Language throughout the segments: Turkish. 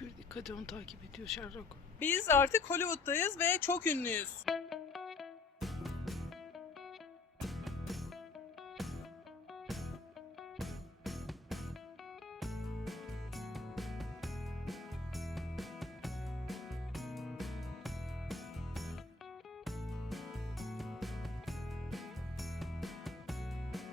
Pür dikkat onu takip ediyor Sherlock. Biz artık Hollywood'dayız ve çok ünlüyüz.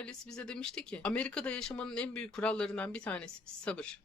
Ailesi bize demişti ki Amerika'da yaşamanın en büyük kurallarından bir tanesi sabır.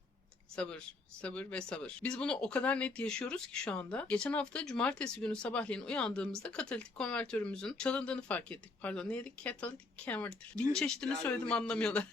Sabır, sabır ve sabır. Biz bunu o kadar net yaşıyoruz ki şu anda. Geçen hafta cumartesi günü sabahleyin uyandığımızda katalitik konvertörümüzün çalındığını fark ettik. Pardon neydi? Katalitik konvertör. Bin çeşidini söyledim anlamıyorlar.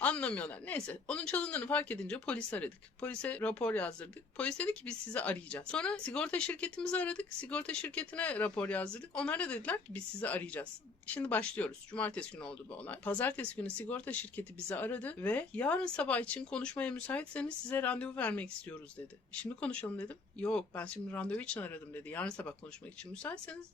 Anlamıyorlar. Neyse. Onun çalındığını fark edince polis aradık. Polise rapor yazdırdık. Polis dedi ki biz sizi arayacağız. Sonra sigorta şirketimizi aradık. Sigorta şirketine rapor yazdırdık. Onlar da dediler ki biz sizi arayacağız. Şimdi başlıyoruz. Cumartesi günü oldu bu olay. Pazartesi günü sigorta şirketi bizi aradı ve yarın sabah için konuşmaya müsaitseniz size randevu vermek istiyoruz dedi. Şimdi konuşalım dedim. Yok ben şimdi randevu için aradım dedi. Yarın sabah konuşmak için müsaitseniz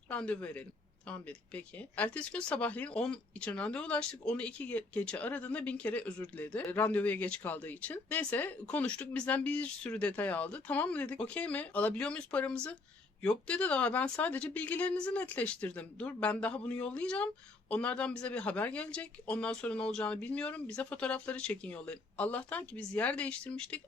randevu verelim. Tamam dedik peki. Ertesi gün sabahleyin 10 için randevu ulaştık. Onu 2 ge- gece aradığında bin kere özür diledi. E, Randevuya geç kaldığı için. Neyse konuştuk. Bizden bir sürü detay aldı. Tamam mı dedik. Okey mi? Alabiliyor muyuz paramızı? Yok dedi daha ben sadece bilgilerinizi netleştirdim. Dur ben daha bunu yollayacağım. Onlardan bize bir haber gelecek. Ondan sonra ne olacağını bilmiyorum. Bize fotoğrafları çekin yollayın. Allah'tan ki biz yer değiştirmiştik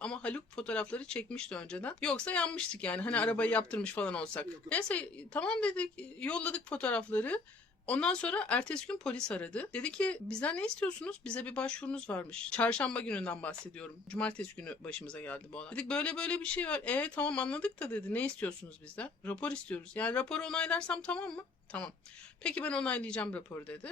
ama Haluk fotoğrafları çekmişti önceden. Yoksa yanmıştık yani. Hani arabayı yaptırmış falan olsak. Neyse tamam dedik. Yolladık fotoğrafları. Ondan sonra ertesi gün polis aradı. Dedi ki bizden ne istiyorsunuz? Bize bir başvurunuz varmış. Çarşamba gününden bahsediyorum. Cumartesi günü başımıza geldi bu olay. Dedik böyle böyle bir şey var. E tamam anladık da dedi. Ne istiyorsunuz bizden? Rapor istiyoruz. Yani raporu onaylarsam tamam mı? Tamam. Peki ben onaylayacağım raporu dedi.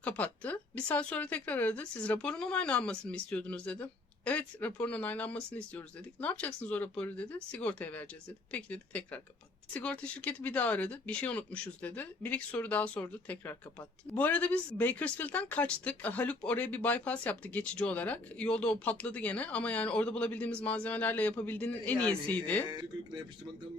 Kapattı. Bir saat sonra tekrar aradı. Siz raporun onaylanmasını mı istiyordunuz dedi. Evet raporun onaylanmasını istiyoruz dedik. Ne yapacaksınız o raporu dedi. Sigortaya vereceğiz dedi. Peki dedik tekrar kapattı. Sigorta şirketi bir daha aradı. Bir şey unutmuşuz dedi. Bir iki soru daha sordu. Tekrar kapattı. Bu arada biz Bakersfield'den kaçtık. Haluk oraya bir bypass yaptı geçici olarak. Yolda o patladı gene ama yani orada bulabildiğimiz malzemelerle yapabildiğinin en iyisiydi. E, tükürükle yapıştırmaktan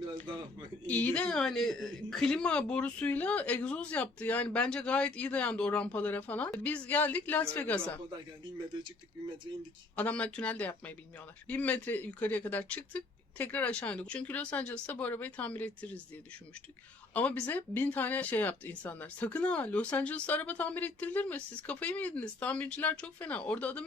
biraz daha İyi de yani e, klima borusuyla egzoz yaptı. Yani bence gayet iyi dayandı o rampalara falan. Biz geldik Las Vegas'a. Rampa derken 1000 metre çıktık 1000 metre indik. Adamlar tünel de yapmayı bilmiyorlar. Bin metre yukarıya kadar çıktık. Tekrar aşağı indik. Çünkü Los Angeles'ta bu arabayı tamir ettiririz diye düşünmüştük. Ama bize bin tane şey yaptı insanlar. Sakın ha Los Angeles'ta araba tamir ettirilir mi? Siz kafayı mı yediniz? Tamirciler çok fena. Orada adam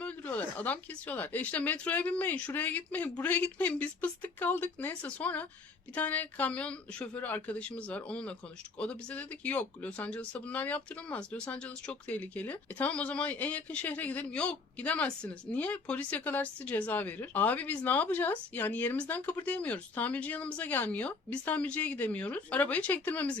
öldürüyorlar. Adam kesiyorlar. E işte metroya binmeyin. Şuraya gitmeyin. Buraya gitmeyin. Biz pıstık kaldık. Neyse sonra bir tane kamyon şoförü arkadaşımız var. Onunla konuştuk. O da bize dedi ki yok Los Angeles'ta bunlar yaptırılmaz. Los Angeles çok tehlikeli. E tamam o zaman en yakın şehre gidelim. Yok gidemezsiniz. Niye? Polis yakalar sizi ceza verir. Abi biz ne yapacağız? Yani yerimizden kıpırdayamıyoruz. Tamirci yanımıza gelmiyor. Biz tamirciye gidemiyoruz. Arabayı çektirmemiz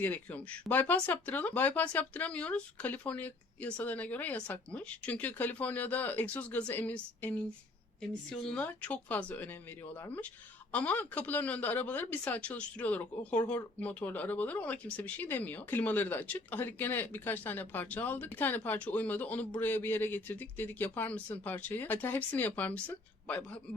gerekiyormuş. Bypass yaptıralım. Bypass yaptıramıyoruz. Kaliforniya yasalarına göre yasakmış. Çünkü Kaliforniya'da egzoz gazı emis, emis, emisyonuna çok fazla önem veriyorlarmış. Ama kapıların önünde arabaları bir saat çalıştırıyorlar. O hor hor motorlu arabaları ona kimse bir şey demiyor. Klimaları da açık. Halit gene birkaç tane parça aldık. Bir tane parça uymadı. Onu buraya bir yere getirdik. Dedik yapar mısın parçayı? Hatta hepsini yapar mısın? By-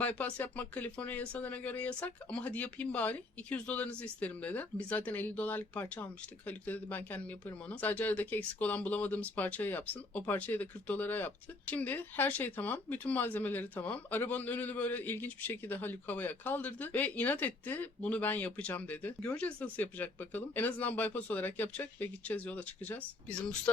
bypass yapmak Kaliforniya yasalarına göre yasak ama hadi yapayım bari 200 dolarınızı isterim dedi. Biz zaten 50 dolarlık parça almıştık. Haluk da dedi ben kendim yaparım onu. Sadece aradaki eksik olan bulamadığımız parçayı yapsın. O parçayı da 40 dolara yaptı. Şimdi her şey tamam. Bütün malzemeleri tamam. Arabanın önünü böyle ilginç bir şekilde Haluk havaya kaldırdı ve inat etti. Bunu ben yapacağım dedi. Göreceğiz nasıl yapacak bakalım. En azından bypass olarak yapacak ve gideceğiz yola çıkacağız. Bizim usta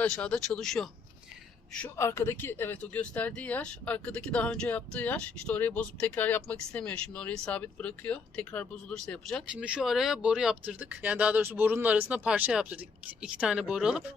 aşağıda çalışıyor. Şu arkadaki evet o gösterdiği yer arkadaki daha önce yaptığı yer işte orayı bozup tekrar yapmak istemiyor. Şimdi orayı sabit bırakıyor. Tekrar bozulursa yapacak. Şimdi şu araya boru yaptırdık. Yani daha doğrusu borunun arasına parça yaptırdık. İki- tane boru alıp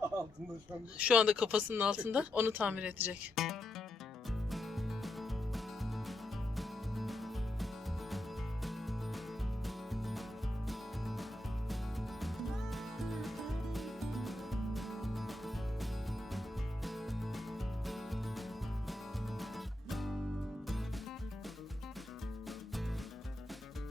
şu anda kafasının altında. Onu tamir edecek.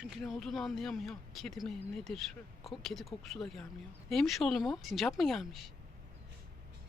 Çünkü ne olduğunu anlayamıyor. Kedi mi nedir? Ko- kedi kokusu da gelmiyor. Neymiş oğlum o? Sincap mı gelmiş?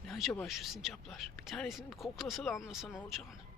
Ne acaba şu sincaplar? Bir tanesini bir koklasa da anlasa ne olacağını.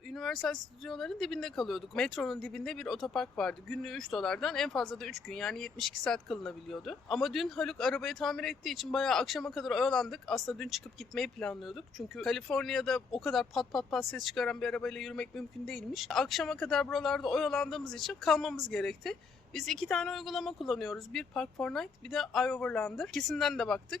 Universal Stüdyoların dibinde kalıyorduk. Metronun dibinde bir otopark vardı. Günlüğü 3 dolardan en fazla da 3 gün yani 72 saat kalınabiliyordu. Ama dün Haluk arabayı tamir ettiği için bayağı akşama kadar oyalandık. Aslında dün çıkıp gitmeyi planlıyorduk. Çünkü Kaliforniya'da o kadar pat pat pat ses çıkaran bir arabayla yürümek mümkün değilmiş. Akşama kadar buralarda oyalandığımız için kalmamız gerekti. Biz iki tane uygulama kullanıyoruz. Bir Park Fortnite bir de iOverlander. İkisinden de baktık.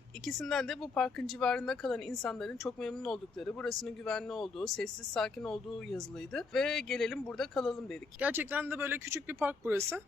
İkisinden de bu parkın civarında kalan insanların çok memnun oldukları, burasının güvenli olduğu, sessiz sakin olduğu yazılıydı. Ve gelelim burada kalalım dedik. Gerçekten de böyle küçük bir park burası.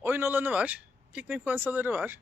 Oyun alanı var. Piknik masaları var.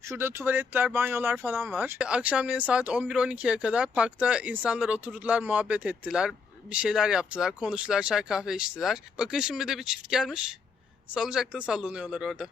Şurada tuvaletler, banyolar falan var. Akşamleyin saat 11-12'ye kadar parkta insanlar oturdular, muhabbet ettiler. Bir şeyler yaptılar, konuştular, çay kahve içtiler. Bakın şimdi de bir çift gelmiş. Salıncakta sallanıyorlar orada.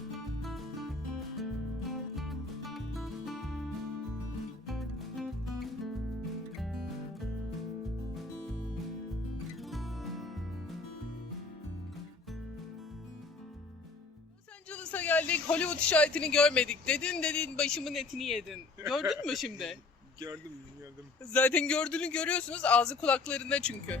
Angeles'a geldik, Hollywood işaretini görmedik. Dedin dedin başımın etini yedin. Gördün mü şimdi? Gördüm gördüm. Zaten gördüğünü görüyorsunuz ağzı kulaklarında çünkü.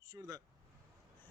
Şurada.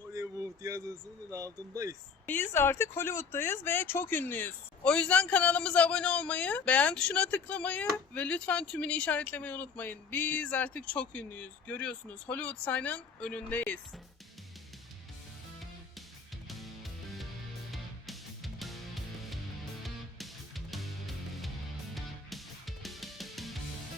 Hollywood yazısının altındayız. Biz artık Hollywood'dayız ve çok ünlüyüz. O yüzden kanalımıza abone olmayı, beğen tuşuna tıklamayı ve lütfen tümünü işaretlemeyi unutmayın. Biz artık çok ünlüyüz. Görüyorsunuz Hollywood sign'ın önündeyiz.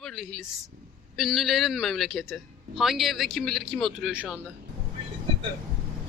Beverly Hills. Ünlülerin memleketi. Hangi evde kim bilir kim oturuyor şu anda?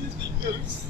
Biz bilmiyoruz.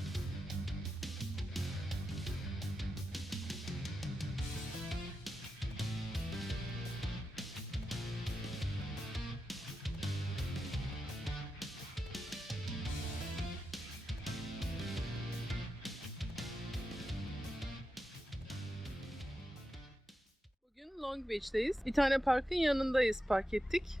Long Beach'teyiz. Bir tane parkın yanındayız. Park ettik.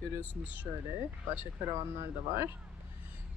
Görüyorsunuz şöyle. Başka karavanlar da var.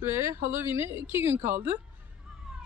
Ve Halloween'e iki gün kaldı.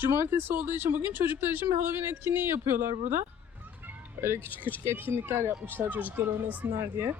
Cumartesi olduğu için bugün çocuklar için bir Halloween etkinliği yapıyorlar burada. Öyle küçük küçük etkinlikler yapmışlar çocuklar oynasınlar diye.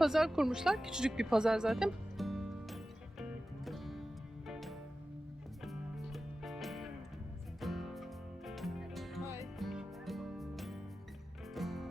Pazar kurmuşlar. Küçücük bir pazar zaten.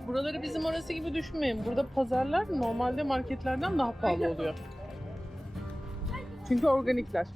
Buraları bizim orası gibi düşünmeyin. Burada pazarlar normalde marketlerden daha pahalı oluyor. Çünkü organikler.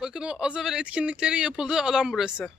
Bakın o az evvel etkinliklerin yapıldığı alan burası.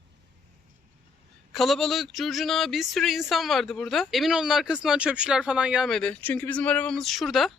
Kalabalık, curcuna, bir sürü insan vardı burada. Emin olun arkasından çöpçüler falan gelmedi. Çünkü bizim arabamız şurada.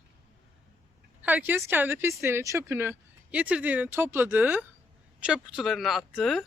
Herkes kendi pisliğini, çöpünü, getirdiğini topladığı, çöp kutularına attığı,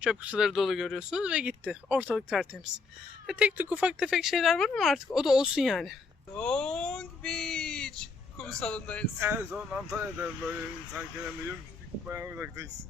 çöp kutuları dolu görüyorsunuz ve gitti. Ortalık tertemiz. Ve tek tük ufak tefek şeyler var ama artık o da olsun yani. Long Beach kumsalındayız. En son Antalya'da böyle insan kenarında yürümüştük. Bayağı uzaktayız.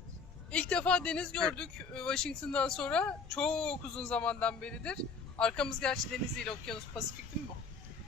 İlk defa deniz gördük Washington'dan sonra. Çok uzun zamandan beridir. Arkamız gerçi deniz değil, okyanus. Pasifik değil mi bu?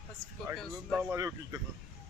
Pasifik Aklımda okyanusu. dağlar yok ilk defa.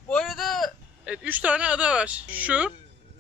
Bu arada evet, üç tane ada var. Şu,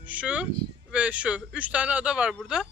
şu ve şu. Üç tane ada var burada.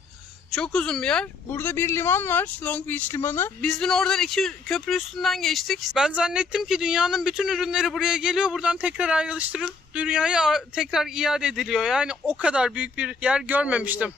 Çok uzun bir yer. Burada bir liman var. Long Beach limanı. Biz dün oradan iki köprü üstünden geçtik. Ben zannettim ki dünyanın bütün ürünleri buraya geliyor. Buradan tekrar ayrılıştırılıp dünyaya tekrar iade ediliyor. Yani o kadar büyük bir yer görmemiştim.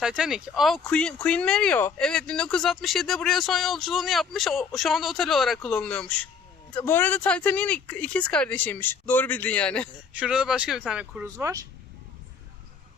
Titanic. Aa Queen, Queen Mary o. Evet 1967'de buraya son yolculuğunu yapmış. O, şu anda otel olarak kullanılıyormuş. Bu arada Titanic'in ik- ikiz kardeşiymiş. Doğru bildin yani. Şurada başka bir tane kruz var.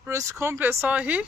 Burası komple sahil.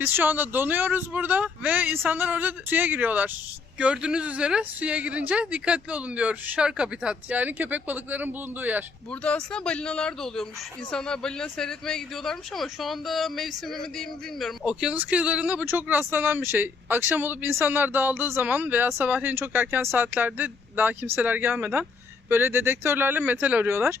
Biz şu anda donuyoruz burada ve insanlar orada suya giriyorlar. Gördüğünüz üzere suya girince dikkatli olun diyor. Shark habitat yani köpek balıklarının bulunduğu yer. Burada aslında balinalar da oluyormuş. İnsanlar balina seyretmeye gidiyorlarmış ama şu anda mevsimi mi değil mi bilmiyorum. Okyanus kıyılarında bu çok rastlanan bir şey. Akşam olup insanlar dağıldığı zaman veya sabahleyin çok erken saatlerde daha kimseler gelmeden böyle dedektörlerle metal arıyorlar.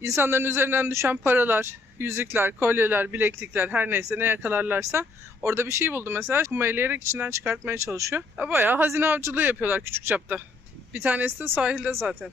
İnsanların üzerinden düşen paralar, yüzükler, kolyeler, bileklikler her neyse ne yakalarlarsa orada bir şey buldu mesela. Kuma içinden çıkartmaya çalışıyor. Ya Bayağı hazine avcılığı yapıyorlar küçük çapta. Bir tanesi de sahilde zaten.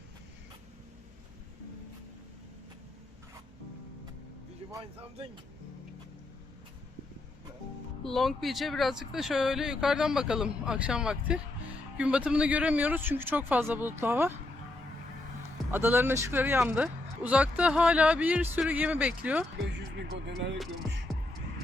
Long Beach'e birazcık da şöyle yukarıdan bakalım akşam vakti. Gün batımını göremiyoruz çünkü çok fazla bulutlu hava. Adaların ışıkları yandı. Uzakta hala bir sürü gemi bekliyor. 500 bin konteyner bekliyormuş.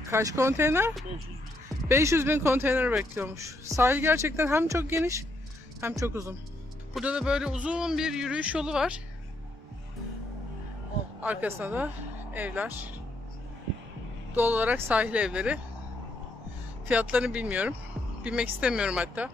Kaç konteyner? 500 bin. 500 bin konteyner bekliyormuş. Sahil gerçekten hem çok geniş hem çok uzun. Burada da böyle uzun bir yürüyüş yolu var. Arkasında da evler. Doğal olarak sahil evleri. Fiyatlarını bilmiyorum. Bilmek istemiyorum hatta.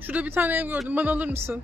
Şurada bir tane ev gördüm. Bana alır mısın?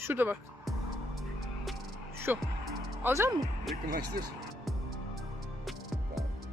Şurada bak. Şu. Alacak mısın? Yakınlaştır.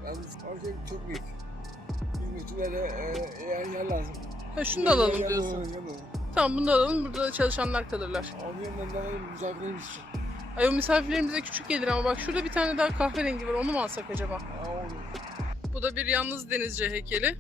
Yalnız orada çok büyük. Hizmetçilere e, yer, yer lazım. Ha, şunu da alalım Yer diyorsun. alalım, yer alalım. Tamam bunu da alalım. Burada da çalışanlar kalırlar. Onun yanından da alalım misafirlerimiz için. Ay o misafirlerimize küçük gelir ama bak şurada bir tane daha kahverengi var. Onu mu alsak acaba? Aa, olur. Bu da bir yalnız denizci heykeli.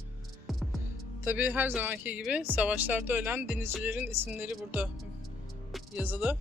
Tabii her zamanki gibi savaşlarda ölen denizcilerin isimleri burada yazılı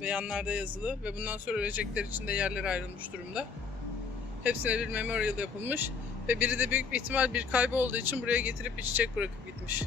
ve yanlarda yazılı ve bundan sonra ölecekler için de yerler ayrılmış durumda. Hepsine bir memorial yapılmış ve biri de büyük bir ihtimal bir kaybı olduğu için buraya getirip bir çiçek bırakıp gitmiş.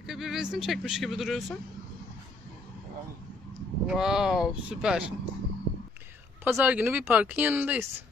Harika bir resim çekmiş gibi duruyorsun. Wow, süper. Pazar günü bir parkın yanındayız.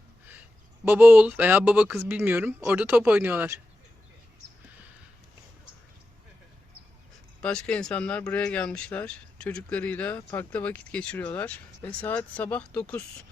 Baba oğul veya baba kız bilmiyorum. Orada top oynuyorlar. Başka insanlar buraya gelmişler. Çocuklarıyla parkta vakit geçiriyorlar. Ve saat sabah 9.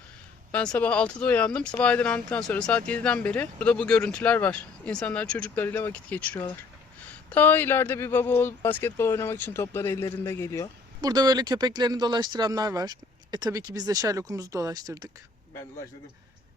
Ben sabah 6'da uyandım. Sabah aydınlandıktan sonra saat 7'den beri burada bu görüntüler var. İnsanlar çocuklarıyla vakit geçiriyorlar. Ta ileride bir baba oğul basketbol oynamak için topları ellerinde geliyor. Burada böyle köpeklerini dolaştıranlar var. E tabii ki biz de Sherlock'umuzu dolaştırdık. Ben başladım.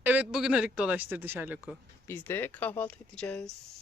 Evet bugün Harik dolaştırdı Sherlock'u. Biz de kahvaltı edeceğiz.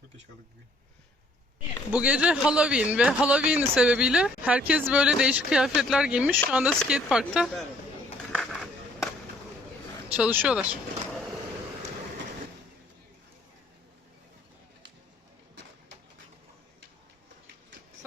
Çok geç kaldık bugün. Bu gece Halloween ve Halloween sebebiyle herkes böyle değişik kıyafetler giymiş. Şu anda skate parkta çalışıyorlar.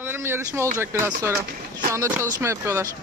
Sanırım yarışma olacak biraz sonra. Şu anda çalışma yapıyorlar.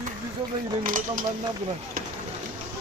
Biz, orada giremiyoruz ama ben ne?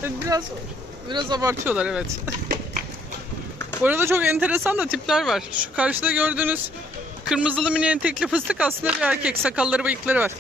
Evet, Biraz biraz abartıyorlar evet. Bu arada çok enteresan da tipler var. Şu karşıda gördüğünüz kırmızılı mini etekli fıstık aslında bir erkek. Sakalları bıyıkları var.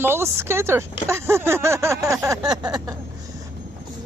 Small skater.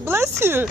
Bless you.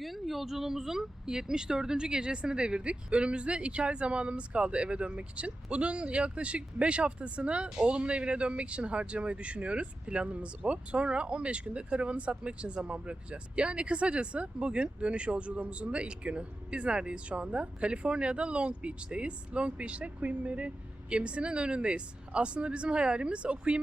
Bugün yolculuğumuzun 74. gecesini devirdik. Önümüzde 2 ay zamanımız kaldı eve dönmek için. Bunun yaklaşık 5 haftasını oğlumun evine dönmek için harcamayı düşünüyoruz. Planımız bu. Sonra 15 günde karavanı satmak için zaman bırakacağız. Yani kısacası bugün dönüş yolculuğumuzun da ilk günü. Biz neredeyiz şu anda? Kaliforniya'da Long Beach'teyiz. Long Beach'te Queen Mary gemisinin önündeyiz. Aslında bizim hayalimiz o Queen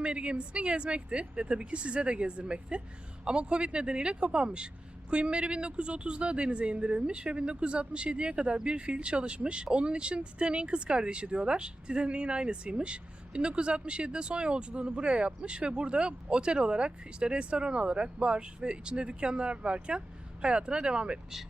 Mary gemisini gezmekti ve tabii ki size de gezdirmekti. Ama Covid nedeniyle kapanmış. Queen Mary 1930'da denize indirilmiş ve 1967'ye kadar bir fiil çalışmış. Onun için Titanic'in kız kardeşi diyorlar. Titanic'in aynısıymış. 1967'de son yolculuğunu buraya yapmış ve burada otel olarak, işte restoran olarak, bar ve içinde dükkanlar varken hayatına devam etmiş.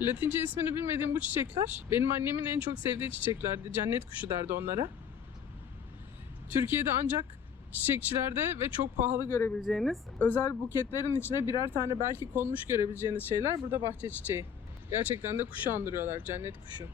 Latince ismini bilmediğim bu çiçekler benim annemin en çok sevdiği çiçeklerdi. Cennet kuşu derdi onlara. Türkiye'de ancak çiçekçilerde ve çok pahalı görebileceğiniz özel buketlerin içine birer tane belki konmuş görebileceğiniz şeyler burada bahçe çiçeği. Gerçekten de kuşu andırıyorlar. Cennet kuşu.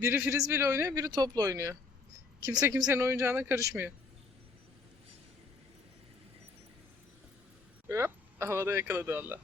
Biri frisbee oynuyor, biri topla oynuyor. Kimse kimsenin oyuncağına karışmıyor. Hop, havada yakaladı Allah.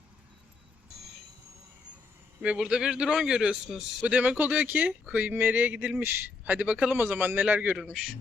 Ve burada bir drone görüyorsunuz. Bu demek oluyor ki Queen Mary'e gidilmiş. Hadi bakalım o zaman neler görülmüş.